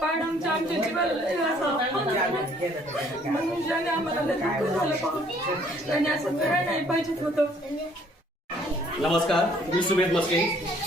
पाहणं आमच्या आमच्या जीवाला म्हणून ज्याने आम्हाला झालं पाहून. त्याने असं करायला नाही पाहिजेत होतं. नमस्कार मी सुमेध मस्के.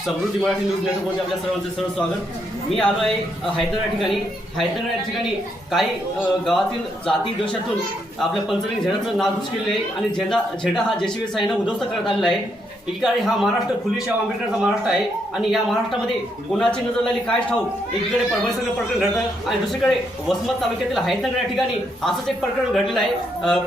समृद्धी मराठी न्यूज नेटवर्कमध्ये आपल्या सर्वांचे सर्व स्वागत. मी आलो आहे अ, हैदर या ठिकाणी. हैदर या ठिकाणी काही गावातील जाती दोषातून आपल्या पंचरंगी झेंड्याचं नादूस केलेलं आहे. आणि झेंडा झेंडा हा जेसीबी साईनं उद्ध्वस्त करण्यात आलेला आहे. एकीकडे हा महाराष्ट्र फुले आंबेडकरचा महाराष्ट्र आहे आणि या महाराष्ट्रामध्ये कोणाची नजर लागली काय ठाऊक? एकीकडे परमेश्वर प्रकरण घडतं आणि दुसरीकडे वसमत तालुक्यातील हैदनगर या ठिकाणी असंच एक प्रकरण घडलेलं आहे. पंचवेगी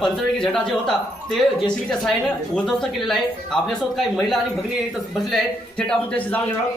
पंचरंगी झेंडा जे होता ते जेसीबीच्या सहाय्यानं उद्ध्वस्त केलेला आहे. आपल्यासोबत काही महिला आणि भगिनी इथं आहेत. थेट आपण त्याशी जाणून घेणार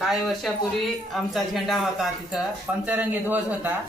काही वर्षापूर्वी आमचा झेंडा होता तिथं. पंचरंगी ध्वज होता.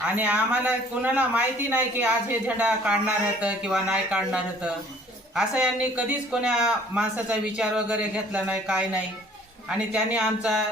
आणि आम्हाला कोणाला माहिती नाही की आज हे झेंडा काढणार होतं किंवा नाही काढणार होतं. असं यांनी कधीच कोण्या माणसाचा विचार वगैरे घेतला नाही काय नाही. आणि त्यांनी आमचा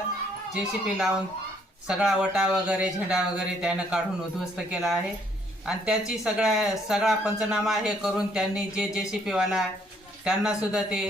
जेसीपी लावून सगळा वटा वगैरे झेंडा वगैरे त्यानं काढून उद्ध्वस्त केला आहे. आणि त्याची सगळ्या सगळा पंचनामा हे करून त्यांनी जे जे सी पीवाला त्यांनासुद्धा ते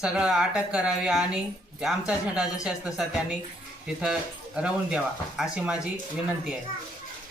सगळं अटक करावी आणि आमचा झेंडा जशाच तसा त्यांनी तिथं राहून द्यावा अशी माझी विनंती आहे.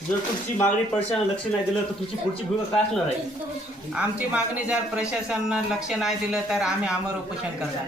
जर तुमची मागणी प्रशासनानं लक्ष नाही दिलं तर तुमची पुढची भूमिका काय असणार आहे? आमची मागणी जर प्रशासनानं लक्ष नाही दिलं तर आम्ही अमर उपोषण करणार.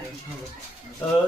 अ,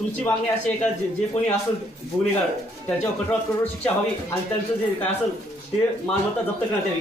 तुमची मागणी अशी आहे का जे जे कोणी असेल गुन्हेगार त्यांच्यावर कठोरात कठोर शिक्षा व्हावी आणि त्यांचं जे काय असेल ते मालमत्ता जप्त करण्यात यावी?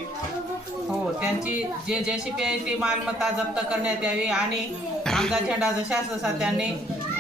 हो त्यांची जे जेसीपी आहे ती मालमत्ता जप्त करण्यात यावी आणि आमचा झेंडा जशाच तसा त्यांनी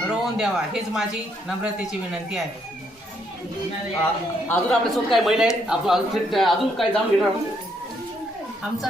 रोवून द्यावा हीच माझी नम्रतेची विनंती आहे. अजून आपल्यासोबत काही महिला आहेत? आपण अजून थेट अजून काय जाणून घेणार आहोत? आमचा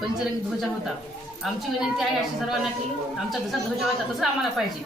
पंचरंगी ध्वजा होता. आमची विनंती आहे अशी सर्वांना की आमचा जसा ध्वजा होता तसं आम्हाला पाहिजे.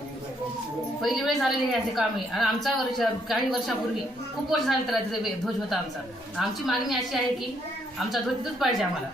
पहिली वेळ झालेली आहे असे कामे. आणि आमच्या वर्ष काही वर्षापूर्वी खूप वर्ष झाले त्याला तिथे ध्वज होता आमचा. आमची मागणी अशी आहे की आमचा ध्वज तिथंच पाहिजे आम्हाला.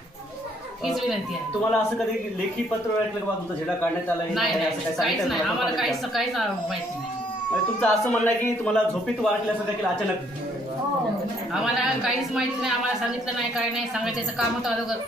हीच विनंती आहे. तुम्हाला असं कधी लेखी पत्र ऐकलं का बा तुमचा झेंडा काढण्यात आला? आहे? नाही असं नाही. काही काहीच नाही? आम्हाला काहीच काहीच माहिती नाही. म्हणजे तुमचं असं म्हणणं आहे की तुम्हाला झोपीत वाटल्यासारखं केलं अचानक? आम्हाला काहीच माहिती नाही आम्हाला सांगितलं नाही काय नाही. सांगायचं याचं काम होतं अगोदर.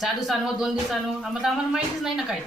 चार दिवसानं दोन दिवसानं. आम्हाला आम्हाला माहितीच नाही ना काय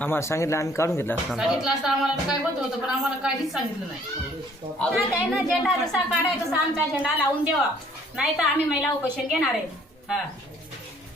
आम्हाला सांगितलं आम्ही काढून घेतलं असतं सांगितलं असतं आम्हाला काय होत होतं पण आम्हाला काहीच सांगितलं नाही. त्यानं झेंडा जसा काढायचा तसा आमचा झेंडा लावून द्यावा नाही तर आम्ही महिला उपोषण घेणार आहे. हा.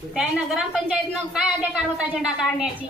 त्यानं ग्रामपंचायतनं काय अधिकार होता झेंडा काढण्याची?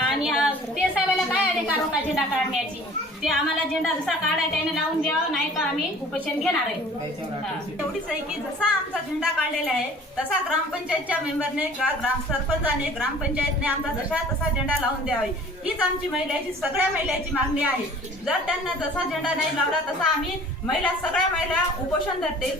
आणि ते साहेबाला काय अधिकार होता झेंडा काढण्याची? ते आम्हाला झेंडा जसा काढायचा त्याने लावून द्यावा नाही तर आम्ही उपोषण घेणार आहे. एवढीच आहे की जसा आमचा झेंडा काढलेला आहे तसा ग्रामपंचायतच्या मेंबरने किंवा ग्राम सरपंचाने ग्रामपंचायतने आमचा जसा तसा झेंडा लावून द्यावी हीच आमची महिलाची सगळ्या महिलाची मागणी आहे. जर त्यांना जसा झेंडा नाही लावला तसा आम्ही महिला सगळ्या महिला उपोषण धरतील.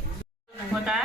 होता.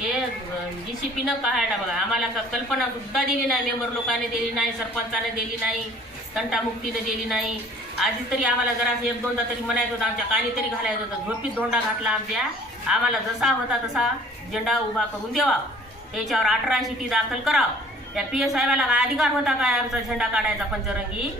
हे जी सी पीनं पाहायला बघा. आम्हाला क- कल्पना सुद्धा दिली नाही. मेंबर लोकांनी दिली नाही. सरपंचाने दिली नाही. तंटामुक्तीने दिली नाही. आधी तरी आम्हाला जरा एक दोनदा तरी म्हणायचं होतं. आमच्या कानी तरी घालायचं होतं. झोपीत धोंडा घातला आमच्या. आम्हाला जसा होता तसा झेंडा उभा करून द्यावा. त्याच्यावर अठरा शिटी दाखल करावं. या पी एस साहेबाला काय अधिकार होता काय? आमचा झेंडा काढायचा पंचरंगी?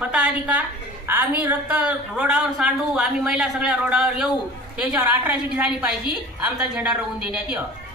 पता अधिकार. आम्ही रक्त रोडावर सांडू. आम्ही महिला सगळ्या रोडावर येऊ. त्याच्यावर अठरा शिटी झाली पाहिजे. आमचा झेंडा रोवून देण्यात यावा.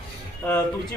तुमची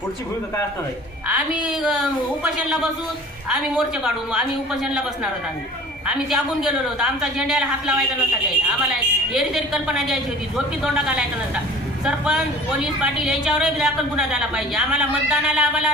पुढची भूमिका काय असणार आहे? आम्ही उपोषणला बसून आम्ही मोर्चे काढून आम्ही उपोषणला बसणार आहोत आम्ही. आम्ही त्यागून गेलेलो होतो. आमचा झेंड्याला हात लावायचा नव्हता काही आम्हाला एरी तरी कल्पना द्यायची होती. झोपी तोंडा घालायचा नव्हता. सरपंच पोलीस पाटील यांच्यावरही दाखल गुन्हा झाला पाहिजे. आम्हाला मतदानाला आम्हाला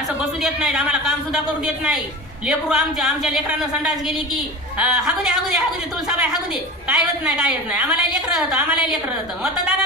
असं बसू देत नाही आम्हाला काम सुद्धा करू देत नाही. लेकरू आमच्या आमच्या लेकरांना संडास गेली की हागू दे हागू दे हागू दे तुळसाबाई हागू दे. काय होत नाही काय होत नाही. आम्हाला लेकरं होतं आम्हाला लेकरं होतं. मतदान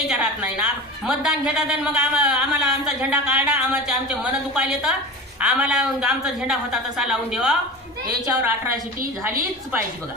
त्याच्या राहत नाही ना. मतदान घेतात आणि मग आम्हा- आम्हाला आमचा झेंडा काढला आमच्या आमचे मन दुखायले तर आम्हाला आमचा झेंडा होता तसा लावून द्यावा याच्यावर अठरा शिटी झालीच पाहिजे बघा.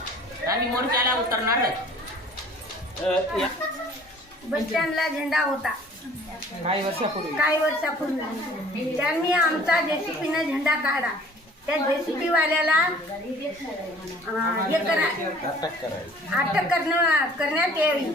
आम्ही मोर्चाला उतरणार स्टँडला झेंडा होता. काही वर्षापूर्वी. काही वर्षापूर्वी. त्यांनी आमचा जेसीपीनं झेंडा काढा. त्या जेसीपी वाल्याला अं, हे करा. अटक करणं करण्यात यावी.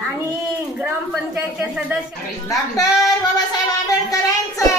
आणि ग्रामपंचायतचे सदस्य डॉक्टर बाबासाहेब आंबेडकरांचा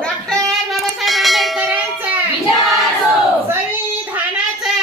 डॉक्टर बाबासाहेब आंबेडकरांचा संविधानाचा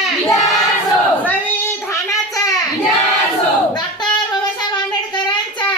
संविधानाचा डॉक्टर बाबासाहेब आंबेडकरांचा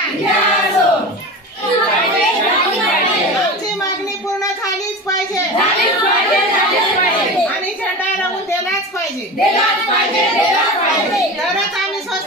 आमची मागणी पूर्ण झालीच पाहिजे आणि झेंडा लावून दिलाच पाहिजे.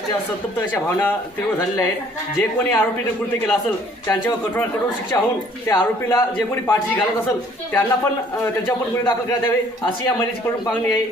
तर संतप्त अशा भावना तीव्र झालेल्या आहेत. जे कोणी आरोपीने कृत्य केलं असेल त्यांच्यावर कठोर कठोर शिक्षा होऊन त्या आरोपीला जे कोणी पाठीशी घालत असेल त्यांना पण त्यांच्यावर पण गुन्हे दाखल करण्यात यावे. अशी या महिलेची प्रमुख मागणी आहे.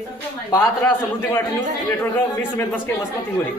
पाहत राहा समृद्धी मराठी न्यूज नेटवर्क मी सुमेध मस्के वसमत हिंगोली.